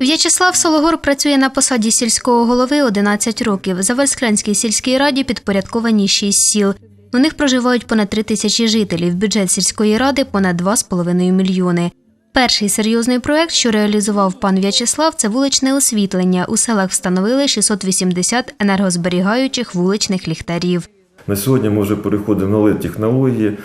В'ячеслав Сологор працює на посаді сільського голови 11 років. За Версклянській сільській раді підпорядковані 6 сіл. У них проживають понад 3 тисячі жителів. Бюджет сільської ради понад 2,5 мільйони. Перший серйозний проект, що реалізував пан В'ячеслав, це вуличне освітлення. У селах встановили 680 енергозберігаючих вуличних ліхтарів. На сьогодні ми вже переходимо на led технології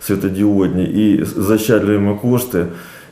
світодіодні і заощаджуємо кошти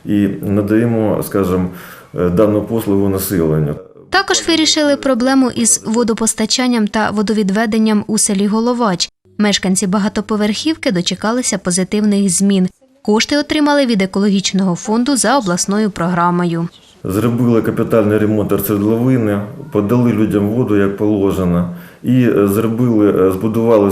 і надаємо, скажімо, е, дану послугу населенню. Також вирішили проблему із водопостачанням та водовідведенням у селі Головач. Мешканці багатоповерхівки дочекалися позитивних змін. Кошти отримали від екологічного фонду за обласною програмою. Зробили капітальний ремонт свердловини, подали людям воду як положено, і е, зробили, е, збудували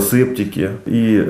септики і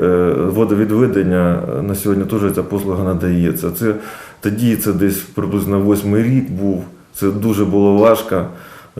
водовідведення на сьогодні теж ця послуга надається. Це тоді це десь приблизно восьмий рік був. Це дуже було важко.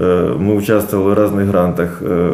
Е, Ми участвували в різних грантах, е,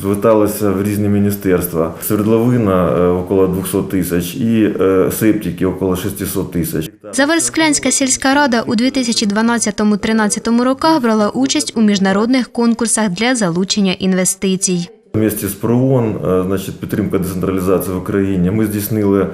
зверталися в різні міністерства. Свердловина е, около 200 тисяч і септики около 600 тисяч. Заверсклянська сільська рада у 2012-13 роках брала участь у міжнародних конкурсах для залучення інвестицій. Вместе з ПРООН, значить, підтримка децентралізації в Україні, ми здійснили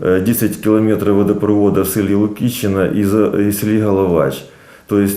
10 кілометрів водопроводу в селі Лукіщина і селі Головач. Тобто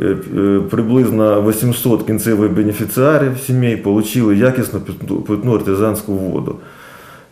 е, е, приблизно 800 кінцевих бенефіціарів сімей отримали якісну питну- артизанську воду.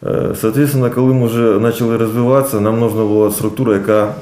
Е, Соответственно, коли ми вже почали розвиватися, нам потрібна була структура, яка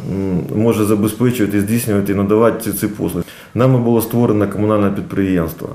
може забезпечувати, здійснювати і надавати ці послуги. Нами було створено комунальне підприємство.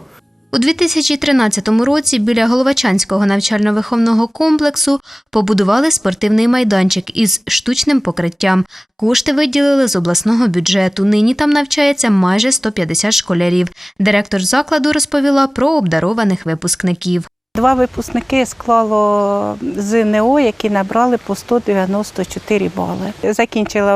У 2013 році біля Головачанського навчально-виховного комплексу побудували спортивний майданчик із штучним покриттям. Кошти виділили з обласного бюджету. Нині там навчається майже 150 школярів. Директор закладу розповіла про обдарованих випускників. Два випускники склало ЗНО, які набрали по 194 бали. Закінчила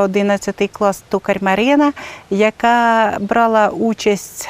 11 клас токар Марина, яка брала участь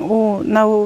у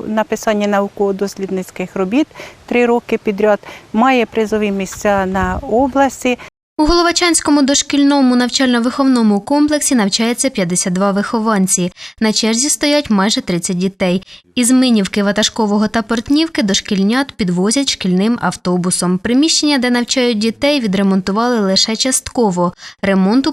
написанні науково-дослідницьких робіт три роки підряд, має призові місця на області. У Головачанському дошкільному навчально-виховному комплексі навчається 52 вихованці. На черзі стоять майже 30 дітей. Із Минівки, Ваташкового та Портнівки дошкільнят підвозять шкільним автобусом. Приміщення, де навчають дітей, відремонтували лише частково. Ремонту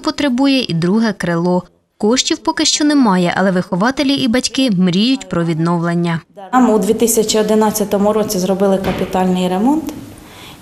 потребує і друге крило. Коштів поки що немає, але вихователі і батьки мріють про відновлення. Нам у 2011 році зробили капітальний ремонт,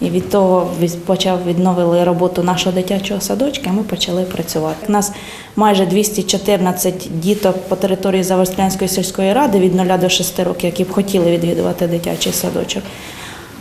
і від того почав відновили роботу нашого дитячого садочка. і Ми почали працювати. У нас майже 214 діток по території Заворсклянської сільської ради від 0 до 6 років, які б хотіли відвідувати дитячий садочок.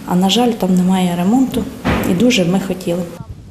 А на жаль, там немає ремонту, і дуже ми хотіли.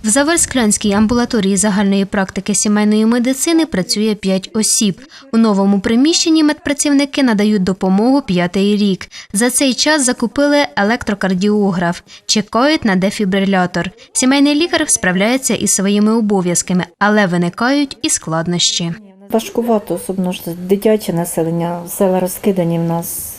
В Заверсклянській амбулаторії загальної практики сімейної медицини працює 5 осіб. У новому приміщенні медпрацівники надають допомогу п'ятий рік. За цей час закупили електрокардіограф, чекають на дефібрилятор. Сімейний лікар справляється із своїми обов'язками, але виникають і складнощі. Важкувато, особливо ж дитяче населення, села розкидані в нас,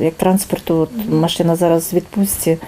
е, як транспорту, машина зараз відпустці,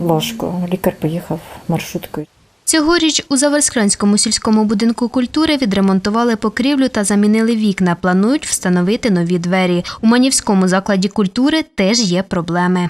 важко. Лікар поїхав маршруткою. Цьогоріч у Заверсклянському сільському будинку культури відремонтували покрівлю та замінили вікна. Планують встановити нові двері. У Манівському закладі культури теж є проблеми.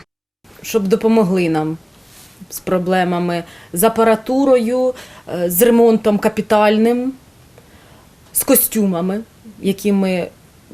щоб допомогли нам з проблемами з апаратурою, е, з ремонтом капітальним, з костюмами, які ми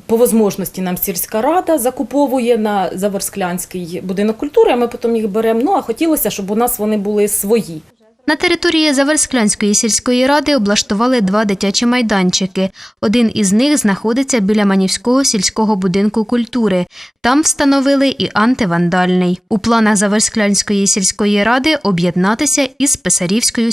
по можливості нам сільська рада закуповує на Заворсклянський будинок культури, а ми потім їх беремо. Ну а хотілося, щоб у нас вони були свої. На території Заверсклянської сільської ради облаштували два дитячі майданчики. Один із них знаходиться біля Манівського сільського будинку культури. Там встановили і антивандальний. У планах Заверсклянської сільської ради об'єднатися із Писарівською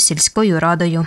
сільською радою.